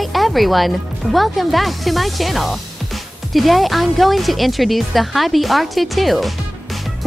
Hi everyone! Welcome back to my channel. Today I'm going to introduce the HiBy R22,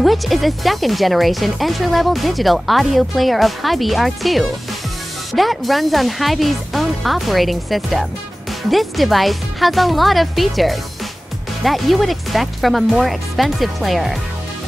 which is a second generation entry-level digital audio player of HiBy R2 that runs on HiBy's own operating system. This device has a lot of features that you would expect from a more expensive player,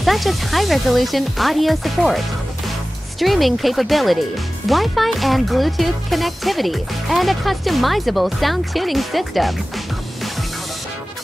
such as high-resolution audio support, streaming capability, Wi-Fi and Bluetooth connectivity, and a customizable sound tuning system.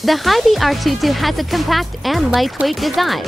The HiBy R22 has a compact and lightweight design,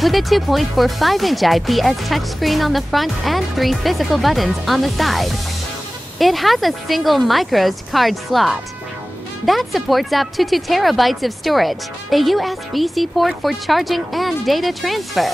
with a 2.45-inch IPS touchscreen on the front and three physical buttons on the side. It has a single microSD card slot that supports up to 2 terabytes of storage, a USB-C port for charging and data transfer,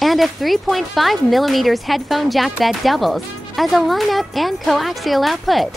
and a 3.5 millimeters headphone jack that doubles as a lineup and coaxial output.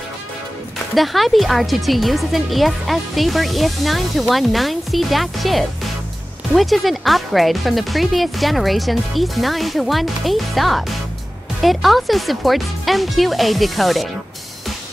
The HiBy R22 uses an ESS Sabre ES9219C DAC chip, which is an upgrade from the previous generation's ES9-18 SoC. It also supports MQA decoding,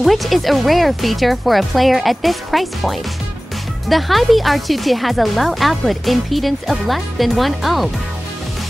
which is a rare feature for a player at this price point. The HiBy R22 has a low output impedance of less than 1 ohm,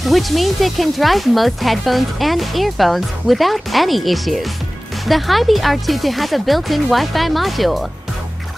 which means it can drive most headphones and earphones without any issues. The HiBy R22 has a built-in Wi-Fi module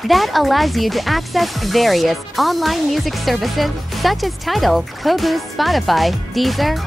that allows you to access various online music services such as Tidal, Qobuz, Spotify, Deezer,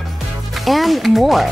and more.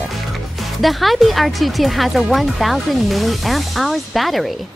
The HiBy R22 has a 1000 milliamp hours battery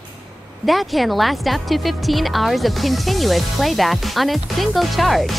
that can last up to 15 hours of continuous playback on a single charge.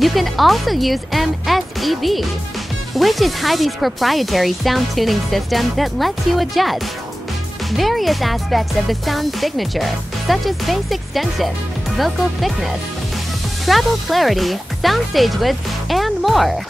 You can also use MSEB, which is HiBy's proprietary sound tuning system that lets you adjust various aspects of the sound signature, such as bass extension, vocal thickness, treble clarity, soundstage width, and more.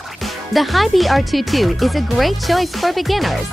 The HiBy R22 is a great choice for beginners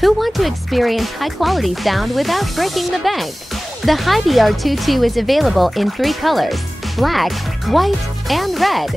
who want to experience high-quality sound without breaking the bank. The HiBy R22 is available in three colors, black, white, and red.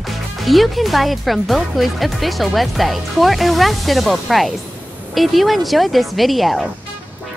You can buy it from Volkoi's official website for a reasonable price. If you enjoyed this video,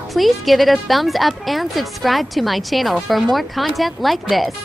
please give it a thumbs up and subscribe to my channel for more content like this.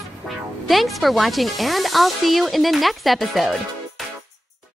Thanks for watching and I'll see you in the next episode.